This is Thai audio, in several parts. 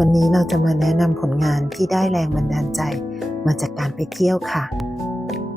วันนี้เราจะมาแนะนำผลงานที่ได้แรงบันดาลใจมาจากการไปเที่ยวค่ะ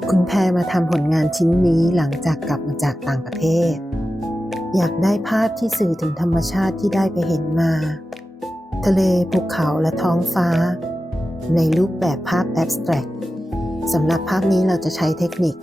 คุณแพรมาทำผลงานชิ้นนี้หลังจากกลับมาจากต่างประเทศ อยากได้ภาพที่สื่อถึงธรรมชาติที่ได้ไปเห็นมา ทะเลภูเขาและท้องฟ้า ในรูปแบบภาพแอบสแตรกสำหรับภาพนี้เราจะใช้เทคนิค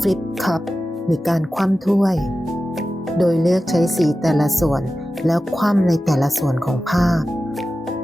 Flip Cup หรือการคว่ำถ้วย โดยเลือกใช้สีแต่ละส่วนแล้วคว่ำในแต่ละส่วนของภาพ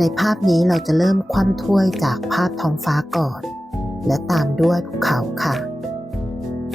ในภาพนี้เราจะเริ่มคว่ำถ้วยจากภาพท้องฟ้าก่อน และตามด้วยภูเขาค่ะ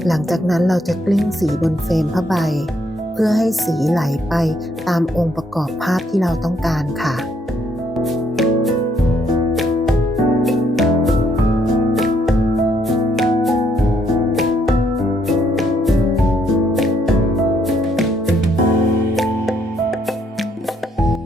หลังจากนั้นเราจะกลิ้งสีบนเฟรมผ้าใบ เพื่อให้สีไหลไปตามองค์ประกอบภาพที่เราต้องการค่ะ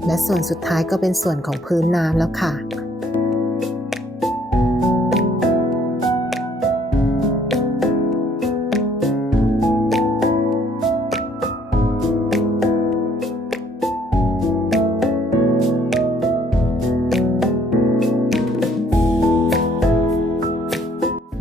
และส่วนสุดท้ายก็เป็นส่วนของพื้นน้ำแล้วค่ะ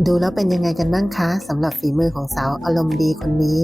ดูแล้วเป็นยังไงกันบ้างคะสำหรับฝีมือของสาวอารมณ์ดีคนนี้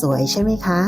สวยใช่ไหมคะ